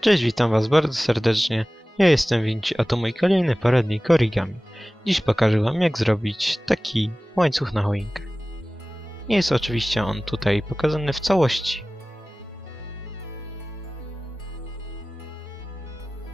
Cześć, witam was bardzo serdecznie. Ja jestem Vinci, a to mój kolejny poradnik origami. Dziś pokażę wam jak zrobić taki łańcuch na choinkę. Nie jest oczywiście on tutaj pokazany w całości.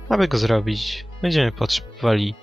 Aby go zrobić, będziemy potrzebowali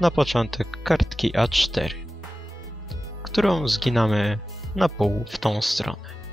na początek kartki A4, którą zginamy na pół w tą stronę.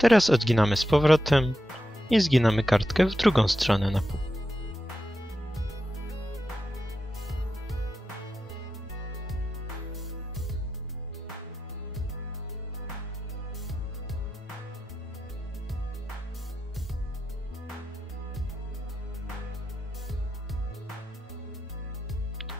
Teraz odginamy z powrotem i zginamy kartkę w drugą stronę na pół.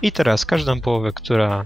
I teraz każdą połowę, która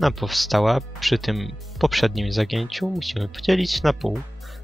nam powstała przy tym poprzednim zagięciu, musimy podzielić na pół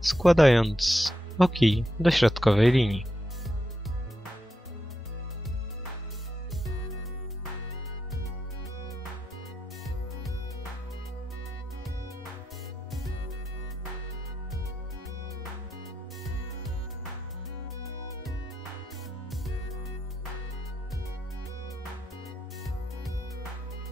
składając boki do środkowej linii.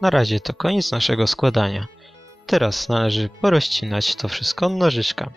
Na razie to koniec naszego składania. Teraz należy porozcinać to wszystko nożyczkami.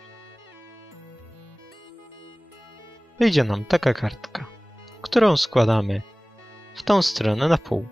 Wyjdzie nam taka kartka, którą składamy w tą stronę na pół.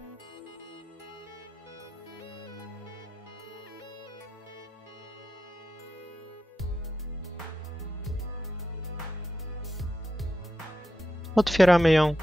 Otwieramy ją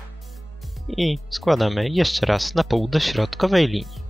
i składamy jeszcze raz na pół do środkowej linii.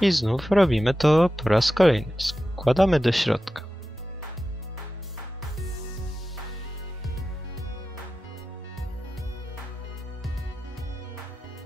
I znów robimy to po raz kolejny. Składamy do środka.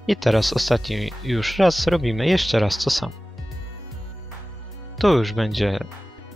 I teraz ostatni już raz robimy jeszcze raz to samo. Tu już będzie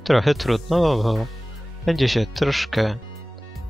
trochę trudno, bo będzie się troszkę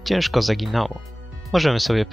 ciężko zaginało. Możemy sobie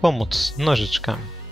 pomóc nożyczkami.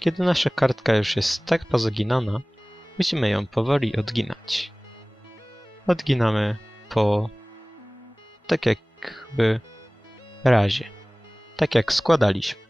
Kiedy nasza kartka już jest tak pozaginana, musimy ją powoli odginać. Odginamy po tak jakby razie, tak jak składaliśmy.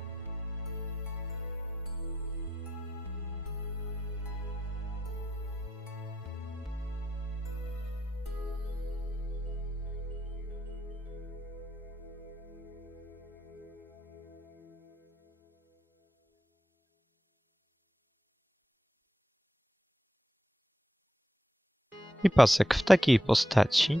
I pasek w takiej postaci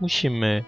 musimy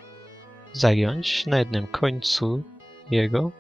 zająć na jednym końcu jego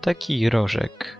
taki rożek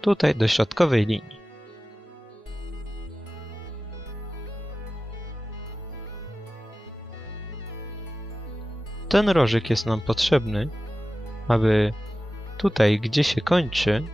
tutaj do środkowej linii. Ten rożek jest nam potrzebny, aby tutaj, gdzie się kończy,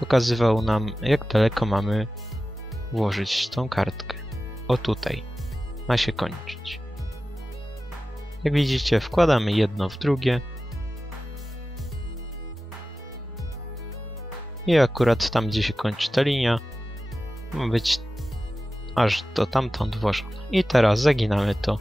pokazywał nam, jak daleko mamy włożyć tą kartkę. O tutaj. Ma się kończyć. Jak widzicie, wkładamy jedno w drugie. I akurat tam, gdzie się kończy ta linia, ma być aż do tamtąd włożone. I teraz zaginamy to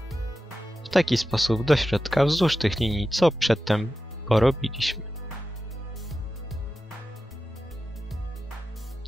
w taki sposób do środka wzdłuż tych linii, co przedtem porobiliśmy.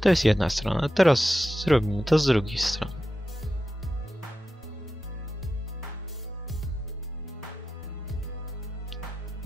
To jest jedna strona. Teraz zrobimy to z drugiej strony.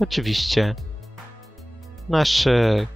Oczywiście nasze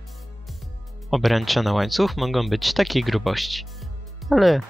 obręcze na łańcuch mogą być takiej grubości, ale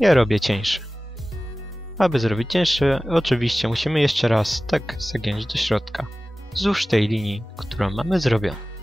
ja robię cieńsze. Aby zrobić cieńsze, oczywiście musimy jeszcze raz tak zagiąć do środka, wzdłuż tej linii, którą mamy zrobioną.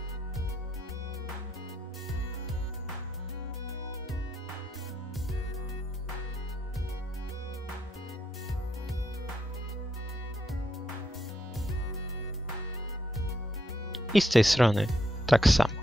I z tej strony tak samo.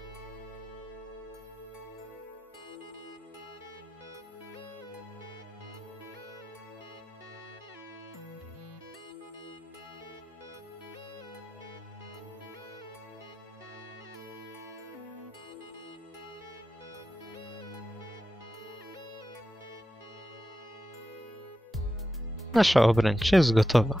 Nasza obręcz jest gotowa.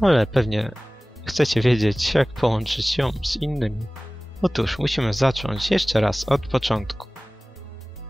Ale pewnie chcecie wiedzieć, jak połączyć ją z innymi. Otóż musimy zacząć jeszcze raz od początku.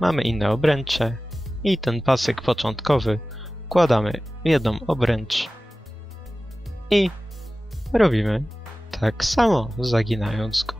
Mamy inne obręcze i ten pasek początkowy wkładamy w jedną obręcz i robimy tak samo, zaginając go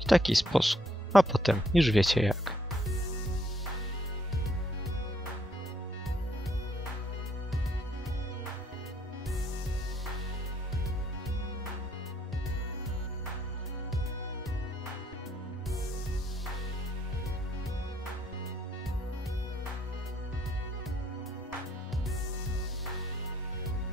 w taki sposób, a potem już wiecie jak.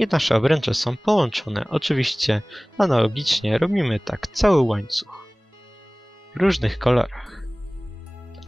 I nasze obręcze są połączone. Oczywiście analogicznie robimy tak cały łańcuch w różnych kolorach.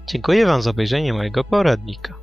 Dziękuję Wam za obejrzenie mojego poradnika.